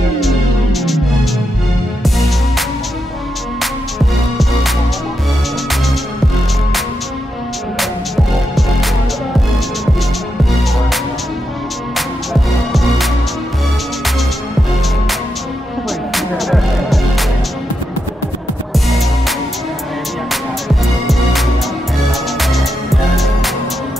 Yeah.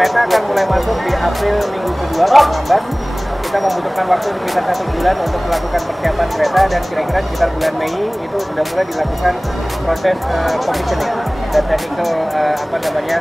Kereta akan mulai masuk di April minggu kedua lambat. Kita membutuhkan waktu sekitar satu bulan untuk melakukan persiapan kereta dan kira-kira sekitar bulan Mei itu sudah mulai dilakukan proses uh, commissioning dan technical uh, apa namanya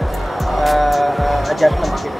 uh, adjustment gitu.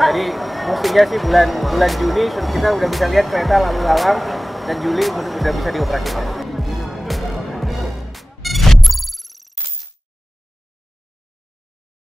Jadi mestinya sih bulan bulan Juni kita udah bisa lihat kereta lalu lalang dan Juli sudah bisa dioperasikan.